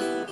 All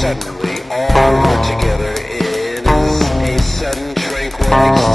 Suddenly all together. It is a sudden tranquil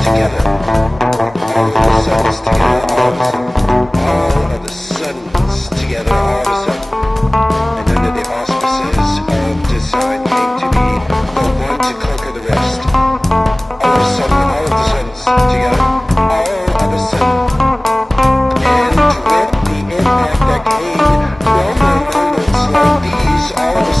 Hey, Roman, Roman, like these, all